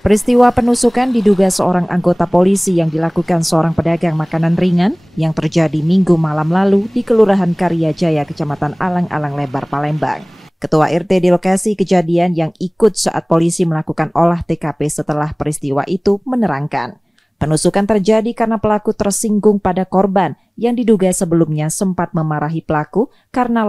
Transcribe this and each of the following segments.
Peristiwa penusukan diduga seorang anggota polisi yang dilakukan seorang pedagang makanan ringan yang terjadi minggu malam lalu di Kelurahan Karya Jaya, Kecamatan Alang-Alang Lebar, Palembang. Ketua RT di lokasi kejadian yang ikut saat polisi melakukan olah TKP setelah peristiwa itu menerangkan. Penusukan terjadi karena pelaku tersinggung pada korban yang diduga sebelumnya sempat memarahi pelaku karena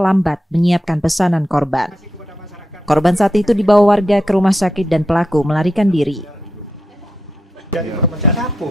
lambat menyiapkan pesanan korban. Korban saat itu dibawa warga ke rumah sakit dan pelaku melarikan diri. Dari ada apa?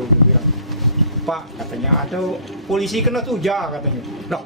Pak katanya ada polisi kena tuja katanya. Loh,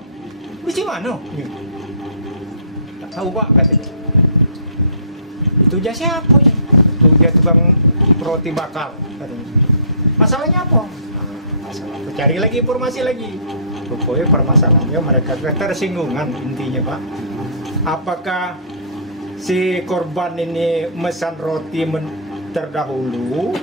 polisi mana? Ya. Tak tahu pak katanya. Itu jas siapa? Tuja tukang roti bakar katanya. Masalahnya apa? Ah, Masalah. Cari lagi informasi lagi. Pokoknya permasalahannya mereka ketersinggungan intinya pak. Apakah si korban ini mesan roti men- terdahulu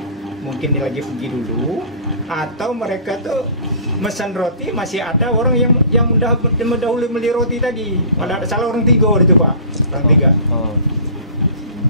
mungkin dia lagi pergi dulu atau mereka tuh mesan roti masih ada orang yang yang dah mendahului beli roti tadi. Ada salah orang tiga itu pak. Orang tiga.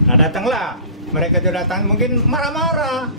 Nah datanglah. Mereka tuh datang mungkin marah-marah.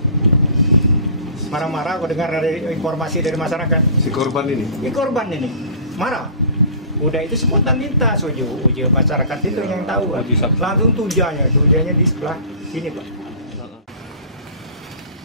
Marah-marah aku dengar dari informasi dari masyarakat. Si korban ini? Ini korban ini. Marah udah itu spontan minta sojo uji masyarakat itu yang tahu saksi. langsung tujanya tujanya di sebelah sini pak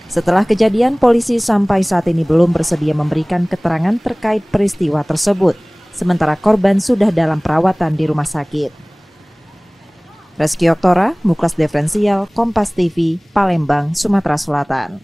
Setelah kejadian, polisi sampai saat ini belum bersedia memberikan keterangan terkait peristiwa tersebut. Sementara korban sudah dalam perawatan di rumah sakit. Reski Oktora, Muklas Diferensial, Kompas TV, Palembang, Sumatera Selatan.